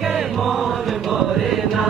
দেখে মন ভরে না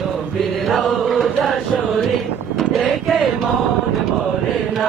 নবীর রোজা শরীফ দেখে মন ভরে না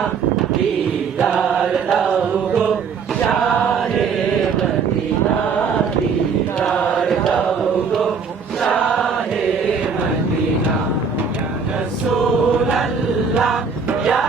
দিদার দাও গো শাহে মদিনা দিদার দাও গো শাহে মদিনা ইয়া ইয়া হাবিবাল্লাহ ইয়া ইয়া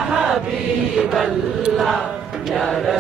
হাবিবাল্লাহ ইয়া ইয়া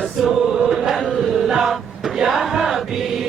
হাবিবাল্লাহ ইয়া ইয়া হাবিবাল্লাহ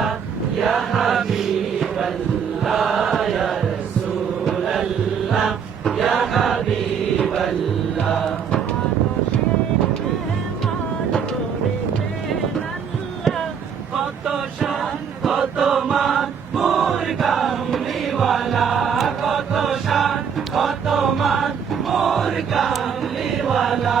কত মান মোর কামলিওয়ালা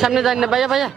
সামনে যান না ভাইয়া ভাইয়া।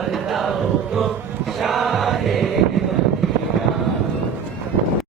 দিদার